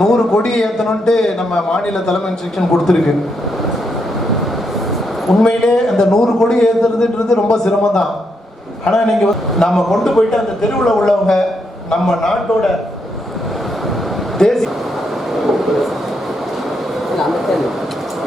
நூறு கொடி ஏற்றணுன்ட்டு நம்ம மாநில தலைமை இன்ஸ்ட்ரக்ஷன் கொடுத்துருக்கு. உண்மையிலே அந்த நூறு கொடி ஏற்றுறதுன்றது ரொம்ப சிரமம் தான் ஆனால் நீங்கள் நம்ம கொண்டு போயிட்டு அந்த தெருவில் உள்ளவங்க நம்ம நாட்டோட தேசிய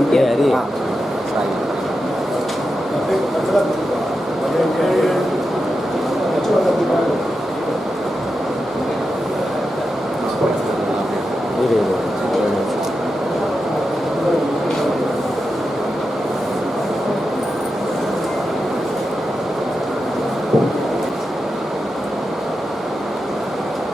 MTR. இரு இரு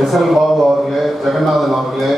எஸ் எல் பாபு அவர்களே ஜெகநாதன் அவர்களே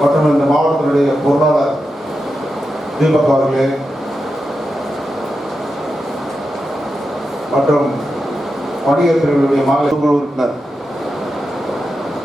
மற்றும் இந்த மாவட்டத்தினுடைய பொருளாளர் தீபக் அவர்களே மற்றும் வணிகர் பிரிவினுடைய மாநில குழு உறுப்பினர்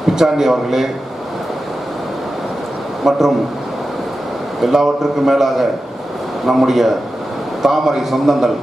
பிச்சாண்டி அவர்களே மற்றும் எல்லாவற்றுக்கும் மேலாக நம்முடைய தாமரை சொந்தங்கள்.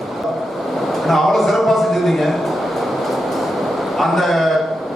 நான் அவ்வளோ சிறப்பாக செஞ்சிருந்தீங்க. அந்த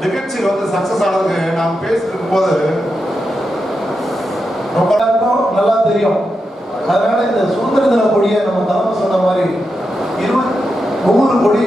நிகழ்ச்சி வந்து சக்சஸ் ஆனதுக்கு நாம் பேசிட்டு போது ரொம்ப நல்லா தெரியும். அதனால இந்த சுதந்திர தின கொடியை நம்ம தலைமை சொன்ன மாதிரி இருபது ஒவ்வொரு கொடி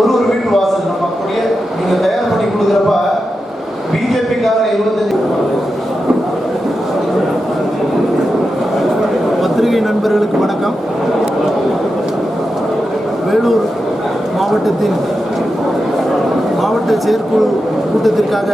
ஒரு ஒரு வீட்டு வாசல் நம்ம கொடியை நீங்க தயார் பண்ணி கொடுக்குறப்ப பிஜேபிக்காக இருபத்தஞ்சு பத்திரிகை நண்பர்களுக்கு வணக்கம் வேலூர் மாவட்டத்தின் மாவட்ட செயற்குழு கூட்டத்திற்காக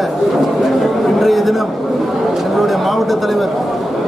இன்றைய தினம் எங்களுடைய மாவட்ட தலைவர்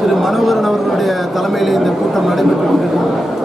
திரு மனோகரன் அவர்களுடைய தலைமையில் இந்த கூட்டம் நடைபெற்று கொண்டு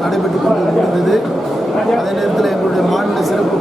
நடைபெற்று கொண்டு முடிந்தது. அதே நேரத்தில் எங்களுடைய மாநில சிறப்பு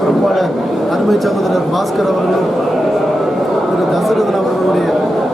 பொறுப்பாளர் அருமை சகோதரர் பாஸ்கர் அவர்களும் திரு தசரதன் அவர்களுடைய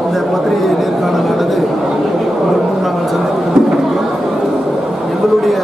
இந்த பத்திரிகை நேர்காணலானது ஒரு முன் நாங்கள் சந்தித்துக் கொண்டிருக்கிறோம். எங்களுடைய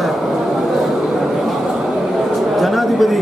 ஜனாதிபதி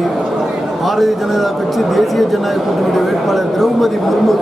பாரதிய ஜனதா கட்சி தேசிய ஜனநாயக கூட்டணியுடைய வேட்பாளர் திரௌபதி முர்மு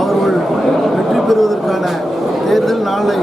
அவர்கள் வெற்றி பெறுவதற்கான தேர்தல் நாளை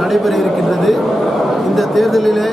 நடைபெற இருக்கின்றது. இந்த தேர்தலிலே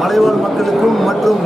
மலைவாழ் மக்களுக்கும் மற்றும்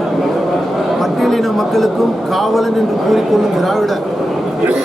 பட்டியலின மக்களுக்கும் காவலன் என்று கூறிக்கொள்ளும் திராவிட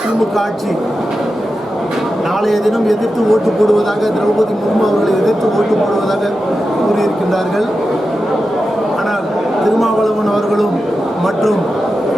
திமுக ஆட்சி நாளைய தினம் எதிர்த்து ஓட்டு போடுவதாக திரௌபதி முர்மு அவர்களை எதிர்த்து ஓட்டு போடுவதாக கூறியிருக்கின்றார்கள். ஆனால் திருமாவளவன் அவர்களும் மற்றும்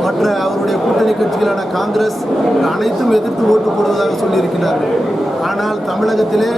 மற்ற அவருடைய கூட்டணி கட்சிகளான காங்கிரஸ் அனைத்தும் எதிர்த்து ஓட்டு போடுவதாக சொல்லியிருக்கிறார்கள் ஆனால் தமிழகத்திலே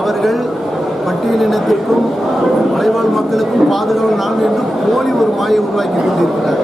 அவர்கள் பட்டியலினத்திற்கும் மலைவாழ் மக்களுக்கும் பாதுகாவல் நான் என்று போலி ஒரு மாயை உருவாக்கி கொண்டிருக்கிறார்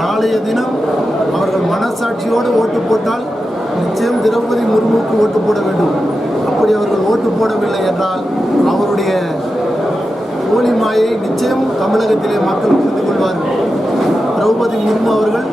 நாளைய தினம் அவர்கள் மனசாட்சியோடு ஓட்டு போட்டால் நிச்சயம் திரௌபதி முர்முக்கு ஓட்டு போட வேண்டும். அப்படி அவர்கள் ஓட்டு போடவில்லை என்றால் அவருடைய போலி மாயை நிச்சயம் தமிழகத்திலே மக்கள் புரிந்து கொள்வார்கள். திரௌபதி முர்மு அவர்கள்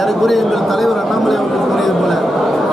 ஏறக்குறைய எங்கள் தலைவர் அண்ணாமலை அவர்கள் கூறியது போல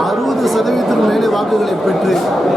அறுபது சதவீதத்திற்கு மேலே வாக்குகளை பெற்று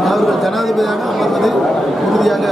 அவர்கள் ஜனாதிபதியாக அமர்வது உறுதியாக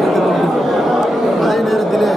கேட்டுக்கொண்டிருக்கிறோம் அதே நேரத்திலே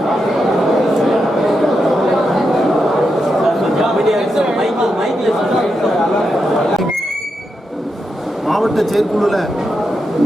மாவட்ட செயற்குழுவில்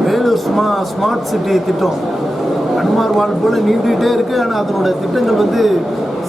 வேலூர் ஸ்மா ஸ்மார்ட் சிட்டி திட்டம். அன்மார் வாழ் போல் நீண்டுகிட்டே இருக்குது ஆனால் அதனோட திட்டங்கள் வந்து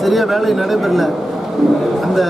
சரியாக வேலை நடைபெறல. அந்த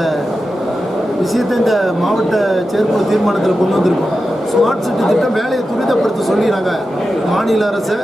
விஷயத்தை இந்த மாவட்ட செயற்குழு தீர்மானத்தில் கொண்டு வந்திருக்கோம். ஸ்மார்ட் சிட்டி திட்டம் வேலையை துரிதப்படுத்த சொல்லி நாங்கள் மாநில அரசை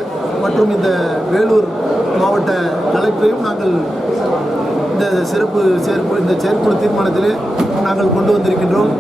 மற்றும் இந்த வேலூர் மாவட்ட கலெக்டரையும் நாங்கள் இந்த சிறப்பு செயற்குழு இந்த செயற்குழு தீர்மானத்திலே நாங்கள் கொண்டு வந்திருக்கின்றோம்.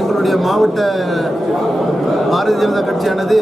எங்களுடைய மாவட்ட பாரதிய ஜனதா கட்சியானது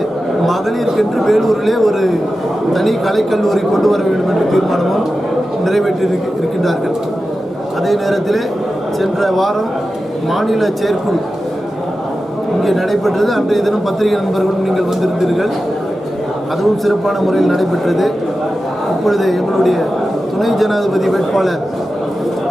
மகளிருக்கென்று வேலூரிலே ஒரு தனி கலைக்கல்லூரி கொண்டு வர வேண்டும் என்ற தீர்மானமும் நிறைவேற்றி இருக்கின்றார்கள். அதே நேரத்தில் சென்ற வாரம் மாநில செயற்குழு இங்கே நடைபெற்றது. அன்றைய தினம் பத்திரிகை நண்பர்களும் நீங்கள் வந்திருந்தீர்கள். அதுவும் சிறப்பான முறையில் நடைபெற்றது. இப்பொழுது எங்களுடைய துணை ஜனாதிபதி வேட்பாளர்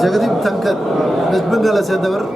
ஜெகதீப் தங்கர் வெஸ்ட் பெங்காலை சேர்ந்தவர்.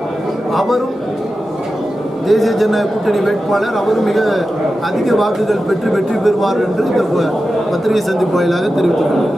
அவரும் தேசிய ஜனநாயக கூட்டணி வேட்பாளர் அவரும் மிக அதிக வாக்குகள் பெற்று வெற்றி பெறுவார் என்று இந்த பத்திரிகை சந்திப்பு வாயிலாக தெரிவித்துள்ளார்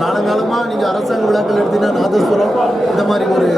காலங்காலமாக நீங்கள் அரசாங்க விழாக்கள் எடுத்தீங்கன்னா நாதஸ்வரம் இந்த மாதிரி ஒரு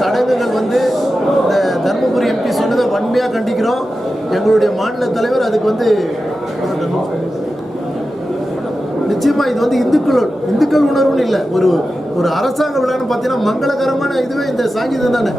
சடங்குகள் வந்து இந்த தருமபுரி எம்பி சொன்னதை வன்மையாக கண்டிக்கிறோம். எங்களுடைய மாநில தலைவர் அதுக்கு வந்து நிச்சயமாக இது வந்து இந்துக்கள் இந்துக்கள் உணர்வுன்னு இல்லை. ஒரு ஒரு அரசாங்க விழான்னு பார்த்தீங்கன்னா மங்களகரமான இதுவே இந்த சாங்கீதம் தானே.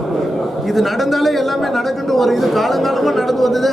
இது நடந்தாலே எல்லாமே நடக்கின்ற ஒரு இது காலங்காலமாக நடந்து வந்தது.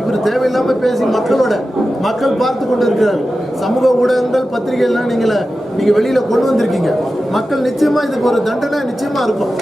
இவர் தேவையில்லாமல் பேசி மக்களோட மக்கள் பார்த்து கொண்டு இருக்கிறார் சமூக ஊடகங்கள் பத்திரிகைகள்லாம் நீங்கள நீங்கள் வெளியில் கொண்டு வந்திருக்கீங்க. மக்கள் நிச்சயமாக இதுக்கு ஒரு தண்டனை நிச்சயமாக இருக்கும்.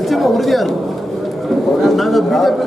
நிச்சயமாக உறுதியாக இருக்கும். நாங்கள் பிஜேபி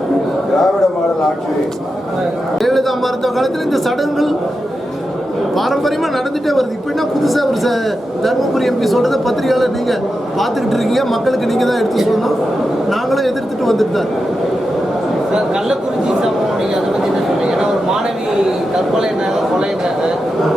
திராவிட மாடல் ஆட்சி. ஜெயலலிதா மருத்துவ காலத்தில் இந்த சடங்குகள் பாரம்பரியமாக நடந்துட்டே வருது. இப்போ என்ன புதுசாக ஒரு ச தருமபுரி எம்பி சொல்கிறத பத்திரிகையாளர் நீங்கள் பார்த்துக்கிட்டு இருக்கீங்க. மக்களுக்கு நீங்கள் தான் எடுத்து சொல்லணும். நாங்களும் எதிர்த்துட்டு வந்துட்டு தான். சார் கள்ளக்குறிச்சி சம்பவம் நீங்கள் அதை பற்றி என்ன சொல்றீங்க? ஏன்னா ஒரு மாணவி தற்கொலைனால கொலைனாங்க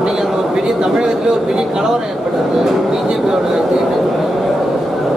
நீங்கள் அந்த ஒரு பெரிய தமிழகத்திலே ஒரு பெரிய கலவரம் ஏற்பட்டது. பிஜேபியோட?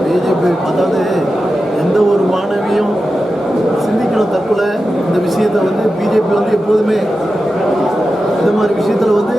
பிஜேபி அதாவது எந்த ஒரு மாணவியும் சிந்திக்கணும் தற்கொலை. இந்த விஷயத்தை வந்து பிஜேபி வந்து எப்போதுமே இந்த மாதிரி விஷயத்தில் வந்து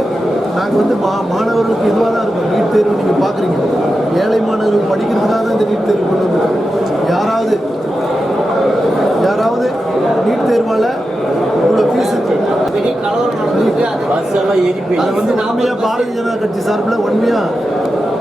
நாங்கள் வந்து மா மாணவர்களுக்கு இதுவாக தான் இருக்கும். நீட் தேர்வு நீங்கள் பார்க்குறீங்க ஏழை மாணவர்கள் படிக்கிறதுக்காக தான் இந்த நீட் தேர்வு கொண்டு வந்திருக்கோம். யாராவது யாராவது நீட் தேர்வால் இவ்வளோ ஃபீஸ் அதை வந்து உண்மையாக பாரதிய ஜனதா கட்சி சார்பில் உண்மையாக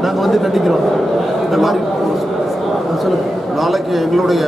நாங்கள் வந்து கண்டிக்கிறோம். இந்த மாதிரி. சொல்லுங்கள் நாளைக்கு எங்களுடைய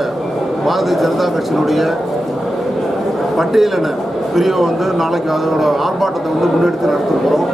பாரதிய ஜனதா கட்சியினுடைய பட்டியலின பிரிவை வந்து நாளைக்கு அதோட ஆர்ப்பாட்டத்தை வந்து முன்னெடுத்து நடத்த போகிறோம்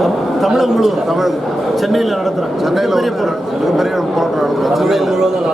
தம்- தமிழகம் முழுவதும்? தமிழ் சென்னையில் நடத்துகிறாங்க சென்னையில் மிகப்பெரிய போராட்டம். நடத்துகிறோம் சென்னையில். முழுவதும்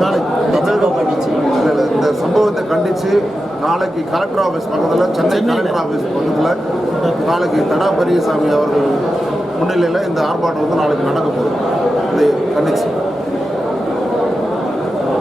நாளைக்கு? இந்த சம்பவத்தை கண்டித்து நாளைக்கு கலெக்டர் ஆஃபீஸ் பக்கத்தில் சென்னை. கலெக்டர் ஆஃபீஸ் பக்கத்தில் நாளைக்கு தடா பெரியசாமி அவர்கள் முன்னிலையில் இந்த ஆர்ப்பாட்டம் வந்து நாளைக்கு நடக்க போகுது. இதை கண்டிச்சு.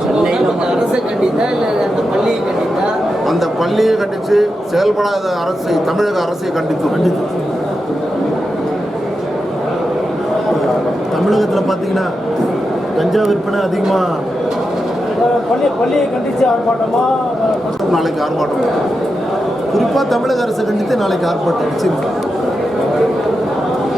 அந்த அரசை கண்டித்தா இல்லை அந்த பள்ளியை கண்டித்தா? கண்டித்து செயல்படாத அரசை தமிழக அரசை கண்டித்தும் தமிழகத்தில் பார்த்தீங்கன்னா கஞ்சா விற்பனை அதிகமாக பள்ளி பள்ளியை கண்டித்து ஆர்ப்பாட்டமா? நாளைக்கு ஆர்ப்பாட்டம். குறிப்பாக தமிழக அரசை கண்டித்து நாளைக்கு ஆர்ப்பாட்டம். நிச்சயமா.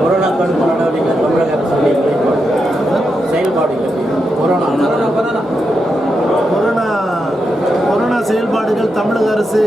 கொரோனா தடுப்பு நடவடிக்கைகள் தமிழக அரசுடைய நிலைப்பாடு செயல்பாடுகள் கொரோனா கொரோனா கொரோனா செயல்பாடுகள் தமிழக அரசு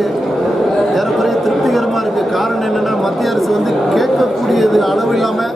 ஏறக்குறைய திருப்திகரமாக இருக்குது காரணம் என்னென்னா மத்திய அரசு வந்து கேட்கக்கூடியது அளவு இல்லாமல்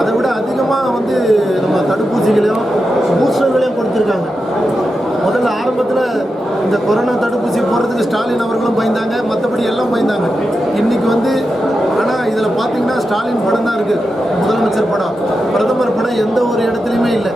அதை விட அதிகமாக வந்து நம்ம தடுப்பூசிகளையும் பூஸ்டர்களையும் கொடுத்துருக்காங்க. முதல்ல ஆரம்பத்தில் இந்த கொரோனா தடுப்பூசி போடுறதுக்கு ஸ்டாலின் அவர்களும் பயந்தாங்க மற்றபடி எல்லாம் பயந்தாங்க. இன்றைக்கி வந்து ஆனால் இதில் பார்த்தீங்கன்னா ஸ்டாலின் படம் தான் இருக்குது முதலமைச்சர் படம். பிரதமர் படம் எந்த ஒரு இடத்துலையுமே இல்லை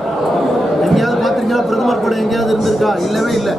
எங்கேயாவது பார்த்துருக்கீங்களா பிரதமர் படம் எங்கேயாவது இருந்திருக்கா? இல்லவே இல்லை.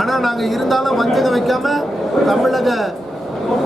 ஆனால் நாங்கள் இருந்தாலும் வஞ்சகம் வைக்காம தமிழக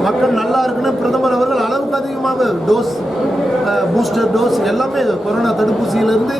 மக்கள் நல்லா இருக்குன்னு பிரதமர் அவர்கள் அளவுக்கு அதிகமாக டோஸ் பூஸ்டர் டோஸ் எல்லாமே கொரோனா தடுப்பூசியிலேருந்து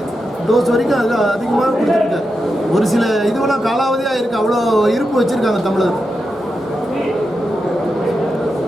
டோஸ் வரைக்கும் அது அதிகமாக கொடுத்துருக்காரு. ஒரு சில இதுவெல்லாம் காலாவதியாக இருக்குது அவ்வளோ இருப்பு வச்சுருக்காங்க தமிழர்.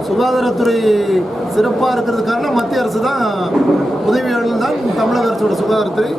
சுகாதாரத்துறை சிறப்பாக இருக்கிறது காரணம் மத்திய அரசு தான் உதவியாளர் தான் தமிழக அரசோட சுகாதாரத்துறை.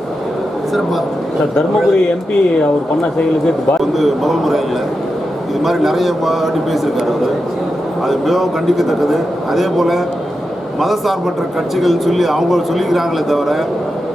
சிறப்பாக சார் தர்மபுரி எம்பி அவர் பண்ண செயலுக்கு வந்து முதல் முறை இல்லை இது மாதிரி நிறைய வாட்டி பேசியிருக்காரு அவர். அது மிகவும் கண்டிக்கத்தக்கது. அதே போல் மதசார்பற்ற கட்சிகள் சொல்லி அவங்க சொல்லிக்கிறாங்களே தவிர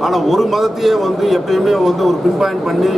ஆனால் ஒரு மதத்தையே வந்து எப்பயுமே வந்து ஒரு பின்பாயிண்ட் பண்ணி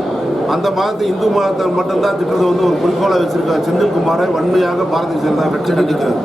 அந்த மதத்தை இந்து மதத்தை மட்டும்தான் திட்டுறதை வந்து ஒரு குறிக்கோளை வச்சிருக்க செந்தில்குமாரை வன்மையாக பாரதிய ஜனதா கட்சி கண்டிக்கிறது.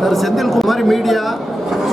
சார் செந்தில்குமார் மீடியா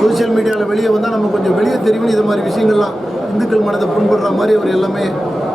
சோஷியல் மீடியாவில் வெளியே வந்தால் நம்ம கொஞ்சம் வெளியே தெரியும்னு இது மாதிரி விஷயங்கள்லாம் இந்துக்கள் மனதை புண்படுற மாதிரி அவர் எல்லாமே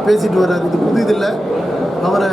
பேசிட்டு வர்றாரு. இது புது இதில்லை அவரை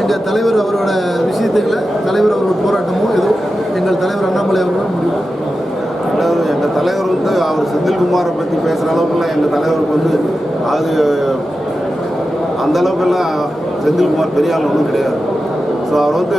எங்கள் தலைவர் அவரோட விஷயத்துக்களை தலைவர் அவரோட போராட்டமோ ஏதோ எங்கள் தலைவர் அண்ணாமலை அவர்களும் முடிவு. ரெண்டாவது எங்கள் தலைவர் வந்து அவர் செந்தில்குமாரை பற்றி பேசுகிற அளவுக்குலாம் எங்கள் தலைவருக்கு வந்து அது அந்த அளவுக்கெல்லாம் செந்தில்குமார் பெரிய ஆள் ஒன்றும் கிடையாது. ஸோ அவர் வந்து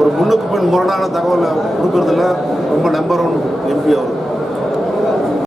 ஒரு முன்னுக்கு பின் முரணான தகவலை கொடுக்கறதுல ரொம்ப நம்பர் ஒன் எம்பி அவர்.